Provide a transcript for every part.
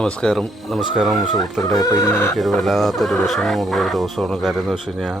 നമസ്കാരം. നമസ്കാരം സുഹൃത്തുക്കളെ. ഇപ്പോൾ ഇന്ന് എനിക്കൊരു വല്ലാത്തൊരു വിഷമമുള്ള ഒരു ദിവസമാണ്. കാര്യം എന്ന് വെച്ച് കഴിഞ്ഞാൽ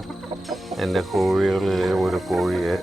എന്റെ കോഴികളിലെ ഒരു കോഴിയെ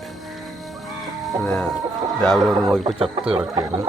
രാവിലെ ഒന്ന് നോക്കിയപ്പോൾ ചത്ത് കിടക്കുകയാണ്.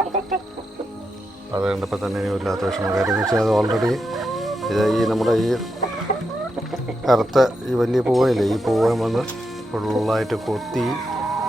അത് കണ്ടപ്പോൾ തന്നെ എനിക്ക് വല്ലാത്ത വിഷമം. കാര്യം എന്ന് വെച്ചാൽ അത് ഓൾറെഡി ഇത് ഈ നമ്മുടെ ഈ കറുത്ത ഈ വലിയ പൂവയില്ലേ ഈ പൂവൻ വന്ന് ഫുള്ളായിട്ട് കൊത്തി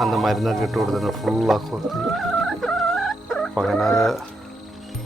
അന്ന് മരുന്നൊക്കെ ഇട്ട് കൊടുത്തിട്ട് ഫുള്ളാ കൊത്തി. അപ്പം അങ്ങനെ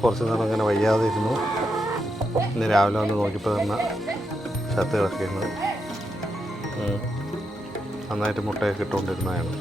കുറച്ച് നേരം അങ്ങനെ വയ്യാതെ ഇരുന്നു ഇന്ന് രാവിലെ വന്ന് നോക്കിയപ്പോൾ തന്നെ ചത്ത് കിടക്കുന്നത്. നന്നായിട്ട് മുട്ടയൊക്കെ ഇട്ടുകൊണ്ടിരുന്നതാണ്.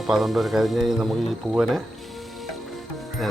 അപ്പോൾ അതുകൊണ്ട് ഒരു കാര്യം കഴിഞ്ഞ് നമുക്ക് ഈ പൂവനെ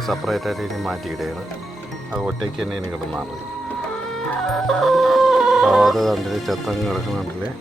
സെപ്പറേറ്റായിട്ട് ഇനി മാറ്റിയിടുകയാണ്. അത് ഒറ്റയ്ക്ക് തന്നെ ഇനി കിടന്നാൽ മതി. അപ്പോൾ അത് കണ്ടില്ലേ ചത്തങ്ങ് കിടക്കുന്നുണ്ടല്ലേ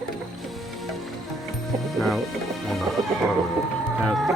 ഞാൻ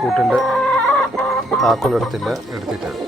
കൂട്ടിന്റെ താക്കോൽ എടുത്തില്ല എടുത്തിട്ടാണ്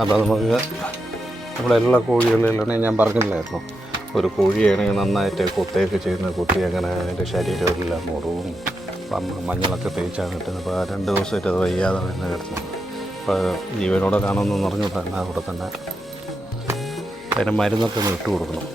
അപ്പോൾ നമുക്ക് നമ്മുടെ നമ്മളെല്ലാ കോഴികളിലാണെങ്കിൽ ഞാൻ പറഞ്ഞില്ലായിരുന്നു ഒരു കോഴിയാണെങ്കിൽ നന്നായിട്ട് കുത്തയൊക്കെ ചെയ്യുന്ന കുത്തി അങ്ങനെ അതിന്റെ ശരീരമെല്ലാം മുറിവും മഞ്ഞളൊക്കെ തേച്ചാണ് കിട്ടുന്നത്. അപ്പോൾ രണ്ട് ദിവസമായിട്ട് അത് വയ്യാതെ തന്നെ കിടക്കുന്നത് അപ്പോൾ ജീവനോടെ കാണുമെന്ന് പറഞ്ഞിട്ട് തന്നെ അവിടെ തന്നെ അതിന് മരുന്നൊക്കെ ഒന്ന് ഇട്ട് കൊടുക്കണം.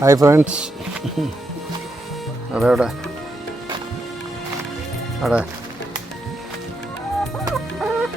ഹായ് ഫ്രണ്ട്സ് അവിടെ അവിടെ. അവിടെ.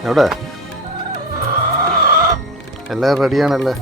എവിടെ? എല്ലാം റെഡിയാണല്ലേ?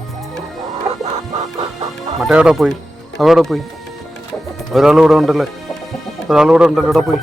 മറ്റേ എവിടെ പോയി? അവിടെ പോയി? ഒരാളിവിടെ ഉണ്ടല്ലേ? ഒരാളിവിടെ ഉണ്ടല്ലോ ഇവിടെ പോയി?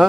ആ?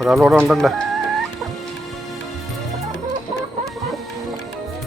ഒരാളൂടെ ഉണ്ടല്ലേ?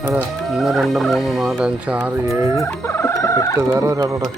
അതെ ഒന്ന് രണ്ട് മൂന്ന് നാല് അഞ്ച് ആറ് ഏഴ് എട്ട് വേറെ ഒരാളൂടെ.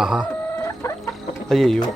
ആഹാ. അയ്യോ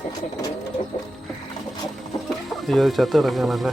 അയ്യോ ചത്ത് കിടക്കുകയാണല്ലേ?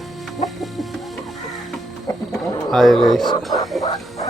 ഹായ് ഗൈസ്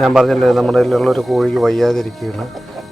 ഞാൻ പറഞ്ഞല്ലേ നമ്മുടെ കയ്യിലുള്ളൊരു കോഴിക്ക് വയ്യാതിരിക്കുകയാണ്.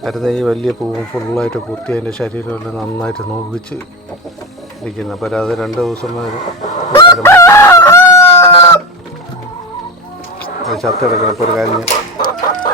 കാരണം ഈ വലിയ പൂവും ഫുള്ളായിട്ട് കുത്തി അതിന്റെ ശരീരമെല്ലാം നന്നായിട്ട് നോക്കിച്ച് ഇരിക്കുന്നു. അപ്പോൾ അത് രണ്ട് ദിവസം ചത്ത് കിടക്കണം. ഇപ്പോൾ ഒരു കാര്യം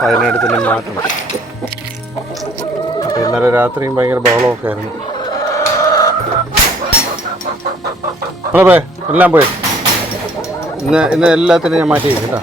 അതിനടുത്ത് മാറ്റണം. ഇന്നലെ രാത്രിയും ഭയങ്കര ബഹളമൊക്കെ ആയിരുന്നു. നമ്മളെ എല്ലാം പോയി. ഇന്ന് ഇന്ന് എല്ലാത്തിനും ഞാൻ മാറ്റി കേട്ടോ.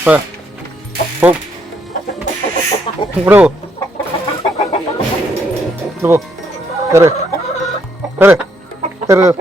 ഇവിടെ പോ. പോ. കയറ് കയറ് കയറ്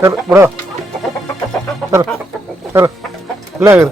കയറ് ഇവിടെ വാ. കയറ് കയറ് എല്ലാം കയറി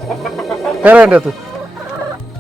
കയറാ എന്റെ അകത്ത്?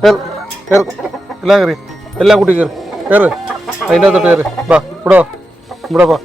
കയറ് കയറ് എല്ലാം കയറി. എല്ലാം കൂട്ടി കയറി. കയറ്. അതിന്റെ അകത്തോട്ട് കയറി. വാ ഇവിടെ. വാ ഇവിടെ വാ.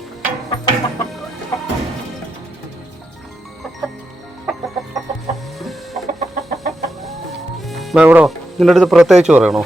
ഇവിടെ വാ. നിന്റെ അടുത്ത് പ്രത്യേകിച്ച് പറയണോ?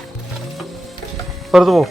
പുറത്ത് പോ.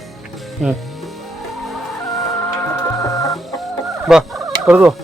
വാ പുറത്ത് പോ.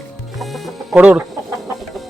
കൊടു കൊടു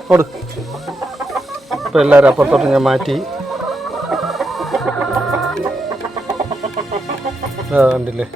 കൊടു ഇപ്പം എല്ലാവരും അപ്പുറത്തോട്ട് ഞാൻ മാറ്റി. കണ്ടില്ലേ?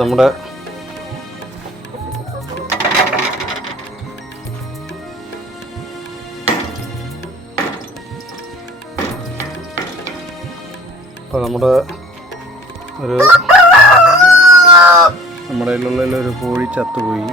നമ്മുടെ അപ്പോൾ നമ്മുടെ ഒരു നമ്മുടെ കയ്യിലുള്ള ഒരു കോഴി ചത്തുപോയി.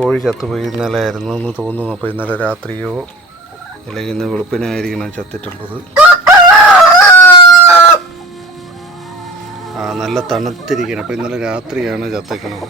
കോഴി ചത്തുപോയി ഇന്നലെ ആയിരുന്നു എന്ന് തോന്നുന്നു. അപ്പോൾ ഇന്നലെ രാത്രിയോ അല്ലെങ്കിൽ ഇന്ന് വെളുപ്പിനായിരിക്കണം ചത്തിട്ടുള്ളത്. ആ നല്ല തണുത്തിരിക്കണം. അപ്പോൾ ഇന്നലെ രാത്രിയാണ് ചത്തേക്കണത്.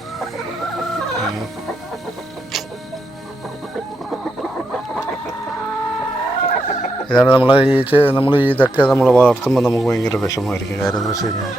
ഇതാണ് നമ്മൾ ഈ നമ്മൾ ഇതൊക്കെ നമ്മൾ വളർത്തുമ്പോൾ നമുക്ക് ഭയങ്കര വിഷമമായിരിക്കും. കാര്യം എന്ന് വെച്ച് കഴിഞ്ഞാൽ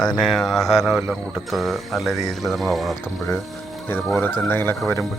അതിന് ആഹാരമെല്ലാം കൊടുത്ത് നല്ല രീതിയിൽ നമ്മൾ വളർത്തുമ്പോൾ ഇതുപോലത്തെ എന്തെങ്കിലുമൊക്കെ വരുമ്പോൾ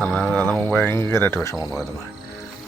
നമ്മൾ നമുക്ക് ഭയങ്കരമായിട്ട് വിഷമമാണ് വരുന്നത്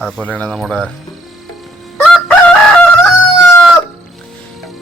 അതുപോലെയാണ് നമ്മുടെ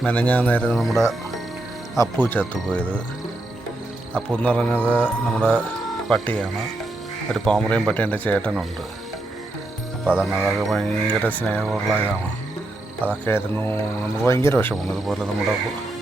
മെനഞ്ഞാന്നായിരുന്നു നമ്മുടെ അപ്പു ചത്തുപോയത്. അപ്പു എന്ന് പറഞ്ഞത് നമ്മുടെ പട്ടിയാണ്. ഒരു പാമ്പറയും പട്ടി എന്റെ ചേട്ടനുണ്ട്. അപ്പോൾ അതാണ് അതൊക്കെ ഭയങ്കര സ്നേഹമുള്ളതാണ് അതൊക്കെ ആയിരുന്നു നമുക്ക് ഭയങ്കര വിഷമം. അതുപോലെ നമ്മുടെ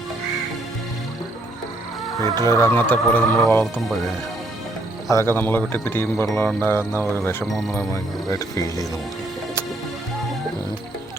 വീട്ടിലൊരു അംഗത്തെ പോലെ നമ്മൾ വളർത്തുമ്പോഴേ അതൊക്കെ നമ്മളെ വിട്ട് പിരിയുമ്പോഴുള്ള ഉണ്ടാകുന്ന ഒരു വിഷമം എന്ന് ഭയങ്കരമായിട്ട് ഫീൽ നമുക്ക്.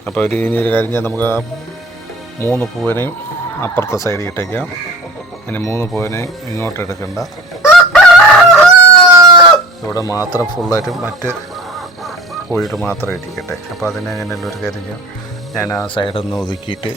അപ്പോൾ ഒരു ഇനി ഒരു കാര്യം ചെയ്യാം. നമുക്ക് ആ മൂന്ന് പൂവിനെയും അപ്പുറത്തെ സൈഡിൽ ഇട്ടേക്കാം. ഇനി മൂന്ന് പൂവിനെയും ഇങ്ങോട്ട് എടുക്കണ്ട. ഇവിടെ മാത്രം ഫുള്ളായിട്ട് മറ്റ് കോഴിയിട്ട് മാത്രം ഇരിക്കട്ടെ അപ്പോൾ അതിനെ അങ്ങനെയുള്ളൊരു കാര്യം ചെയ്യാം. ഞാൻ ആ സൈഡൊന്ന് ഒതുക്കിയിട്ട്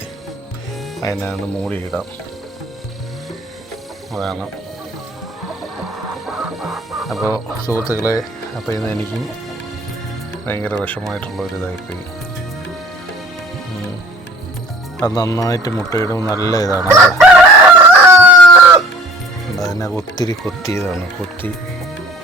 അതിനെ ഒന്ന് മൂടിയിടാം. അതാണ് അപ്പോൾ സുഹൃത്തുക്കളെ അപ്പോൾ ഇന്ന് എനിക്കും ഭയങ്കര വിഷമമായിട്ടുള്ള ഒരു ഇതായിപ്പോയി ഉം. അത് നന്നായിട്ട് മുട്ടയിടും നല്ല ഇതാണ്. അതിനെ ഒത്തിരി കൊത്തിയതാണ്. കൊത്തി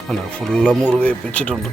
അല്ല ഫുള്ള് മുറിവേപ്പിച്ചിട്ടുണ്ട്.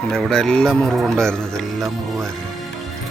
പിന്നെ ഇവിടെ എല്ലാം മുറിവുണ്ടായിരുന്നു. ഇതെല്ലാം മുറിവായിരുന്നു.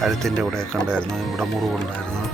കഴുത്തിന്റെ ഇവിടെയൊക്കെ ഉണ്ടായിരുന്നു. ഇവിടെ മുറിവുണ്ടായിരുന്നു.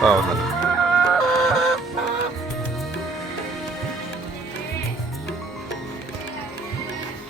പാവം തന്നെ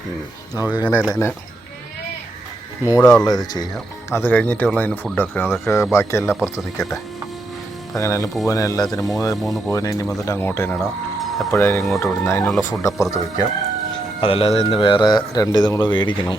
ഉം. നമുക്ക് എങ്ങനെയല്ല അതിനെ മൂടാനുള്ള ഇത് ചെയ്യാം. അത് കഴിഞ്ഞിട്ടുള്ള അതിന് ഫുഡൊക്കെ അതൊക്കെ ബാക്കിയെല്ലാം പുറത്ത് നിൽക്കട്ടെ. അങ്ങനെ അങ്ങനെയാലും പൂവനെ എല്ലാത്തിനും മൂന്ന് മൂന്ന് പൂവനെ ഇനി മുതൽ അങ്ങോട്ട് തന്നെ ഇടാം. എപ്പോഴായാലും ഇങ്ങോട്ട് വിടുന്നത് അതിനുള്ള ഫുഡ് അപ്പുറത്ത് വയ്ക്കാം അതല്ലാതെ ഇന്ന് വേറെ രണ്ട് കൂടെ മേടിക്കണം.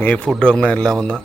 ഈ ഫുഡ് പറഞ്ഞ എല്ലാം ഒന്ന്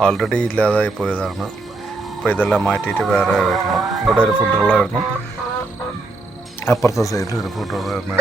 ഓൾറെഡി ഇല്ലാതായി പോയതാണ്. അപ്പോൾ ഇതെല്ലാം മാറ്റിയിട്ട് വേറെ വരണം ഇവിടെ ഒരു ഫുഡ് ഉള്ളതായിരുന്നു അപ്പുറത്തെ സൈഡിൽ ഒരു ഫുഡ് ആയിരുന്നു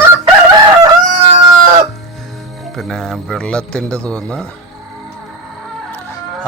പിന്നെ വെള്ളത്തിന്റെ തോന്ന്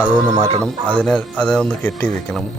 അതൊന്ന് മാറ്റണം. അതിനെ അതൊന്ന് കെട്ടി വെക്കണം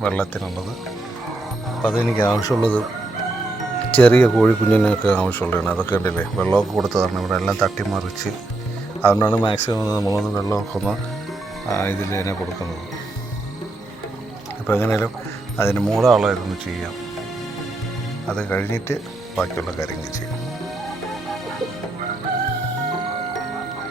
വെള്ളത്തിനുള്ളത്. അപ്പോൾ അതെനിക്ക് ആവശ്യമുള്ളത് ചെറിയ കോഴിക്കുഞ്ഞിനൊക്കെ ആവശ്യമുള്ളതാണ്. അതൊക്കെ ഉണ്ടല്ലേ? വെള്ളമൊക്കെ കൊടുത്തതാണ്. ഇവിടെ എല്ലാം തട്ടിമറിച്ച്. അതുകൊണ്ടാണ് മാക്സിമം നമ്മളൊന്ന് വെള്ളമൊക്കെ ഒന്ന് ഇതിൽ തന്നെ കൊടുക്കുന്നത്. അപ്പോൾ എങ്ങനെയാലും അതിന് മൂടാനുള്ള ഇതൊന്ന് ചെയ്യാം. അത് കഴിഞ്ഞിട്ട് ബാക്കിയുള്ള കാര്യങ്ങൾ ചെയ്യാം.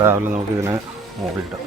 രാവിലെ നമുക്കിതിനെ മൂടിയിടാം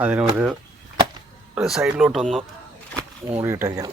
അതിനൊരു ഒരു സൈഡിലോട്ടൊന്ന് മൂടിയിട്ടേക്കാം.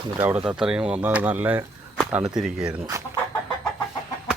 എന്നിട്ട് അവിടുത്തെ അത്രയും ഒന്ന് നല്ല തണുത്തിരിക്കുകയായിരുന്നു.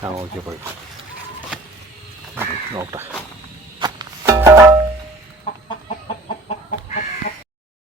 ഞാൻ നോക്കിയപ്പോൾ നോക്കട്ടെ.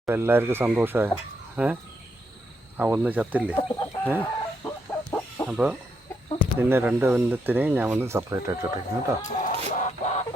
എല്ലാവർക്കും സന്തോഷമായ? ഏ? ആ ഒന്ന് ചത്തില്ലേ? ഏ? അപ്പോൾ പിന്നെ രണ്ട് ബന്ധത്തിനെയും ഞാൻ വന്ന് സെപ്പറേറ്റ് ആയിട്ടിട്ടേക്കും കേട്ടോ.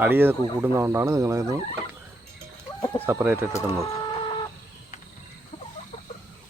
അടിയൊക്കെ കൂടുന്നതുകൊണ്ടാണ് നിങ്ങളിത് സെപ്പറേറ്റ് ഇട്ടിട്ടുന്നത്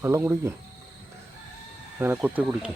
വെള്ളം കുടിക്കും. അങ്ങനെ കുത്തി കുടിക്കും.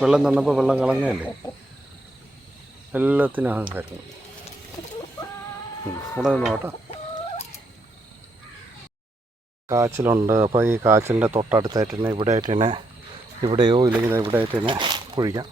വെള്ളം തന്നപ്പോൾ വെള്ളം കളഞ്ഞല്ലേ എല്ലാത്തിനും അഹങ്കാരം. ഇവിടെ നിന്ന് കാച്ചിലുണ്ട്. അപ്പോൾ ഈ കാച്ചിലിന്റെ തൊട്ടടുത്തായിട്ട് തന്നെ ഇവിടെ ആയിട്ട് തന്നെ ഇവിടെയോ ഇല്ലെങ്കിൽ ഇവിടെ ആയിട്ട് തന്നെ കുഴിക്കാം.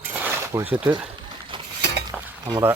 കുഴിച്ചിട്ട് നമ്മുടെ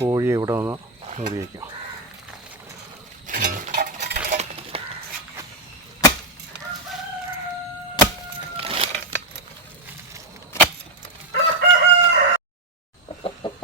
കോഴിയെ ഇവിടെ ഒന്ന് ഉപയോഗിക്കാം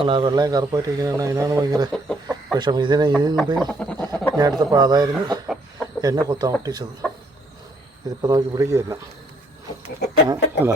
അല്ല വെള്ളയും കറുപ്പായിട്ടിരിക്കുന്നതാണ് അതിനാണ് ഭയങ്കര വിഷമം. ഇതിനെ ഇതിന് ഞാൻ എടുത്തപ്പോൾ അതായിരുന്നു എന്നെ കൊത്താൻ ഒട്ടിച്ചത്. ഇതിപ്പോൾ നമുക്ക് പിടിക്കുകയില്ല അല്ല.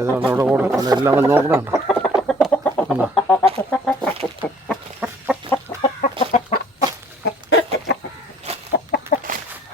അതായത് അവിടെ ഓടുന്നുണ്ട് എല്ലാം വന്ന് നോക്കണുണ്ട്?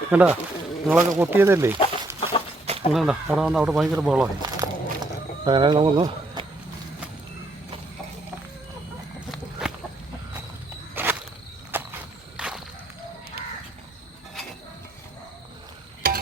കണ്ടാ? നിങ്ങളൊക്കെ കുത്തിയതല്ലേ? കണ്ടോ? അവിടെ വന്ന് അവിടെ ഭയങ്കര ബഹളമായി. അങ്ങനെ നമുക്കൊന്ന്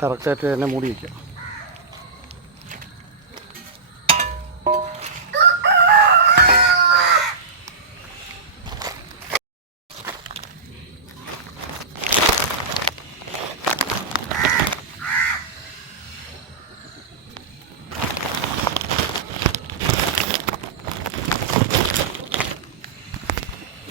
കറക്റ്റായിട്ട് തന്നെ മൂടി വയ്ക്കാം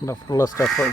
ഇവിടെ ഫുള്ള് സ്റ്റഫ്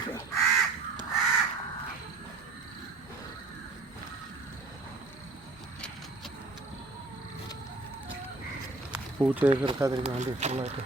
പൂച്ചയൊക്കെ എടുക്കാതിരിക്കാൻ വേണ്ടി ഫുള്ളായിട്ട്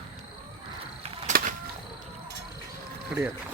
റെഡിയാക്കാം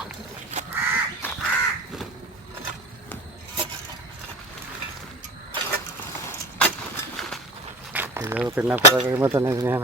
ഇത് പിന്നെ കുറേ കഴിയുമ്പോൾ തന്നെ ഇത് ഞാൻ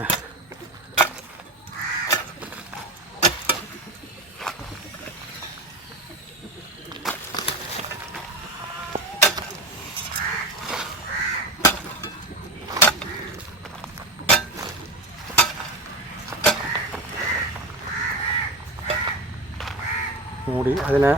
മൂടി അതിനെ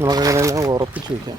നമുക്കങ്ങനെ ഉറപ്പിച്ച് വയ്ക്കാം.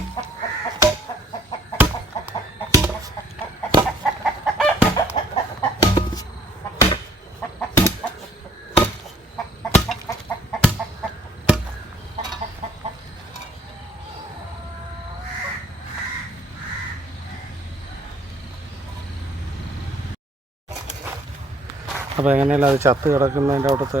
അപ്പോൾ എങ്ങനെയല്ല അത് ചത്ത് കിടക്കുന്നതിന്റെ അവിടുത്തെ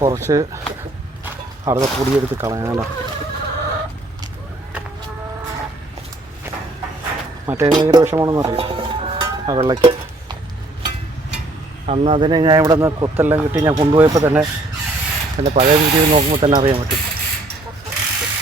കുറച്ച് അവിടുത്തെ പൊടിയെടുത്ത് കളയാനുള്ള മറ്റേ ഭയങ്കര വിഷമാണെന്ന് അറിയാം? ആ വെള്ളയ്ക്ക്. അന്ന് അതിനെ ഞാൻ ഇവിടെ നിന്ന് കൊത്തെല്ലാം കിട്ടി ഞാൻ കൊണ്ടുപോയപ്പോൾ തന്നെ എന്റെ പഴയ വീഡിയോ നോക്കുമ്പോൾ തന്നെ അറിയാൻ പറ്റും.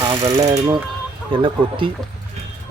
ആ വെള്ളമായിരുന്നു എന്നെ കൊത്തി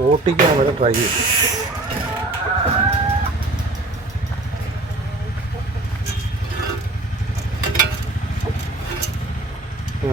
ഓട്ടിക്കാൻ വരെ ട്രൈ ചെയ്തു.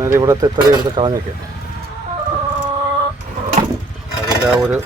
അത് ഇവിടുത്തെ ഇത്രയും എടുത്ത് കളഞ്ഞേക്കും അതിന്റെ ആ ഒരു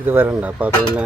ഇത് വരണ്ട. അപ്പോൾ അത് പിന്നെ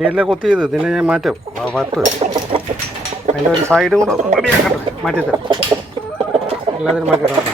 നീല കൊത്തിയത് ഇതിനെ ഞാൻ മാറ്റും. ആ വട്ട് അതിന്റെ ഒരു സൈഡും കൂടെ മാറ്റിത്തരാം. എല്ലാത്തിനും മാറ്റിത്തരാം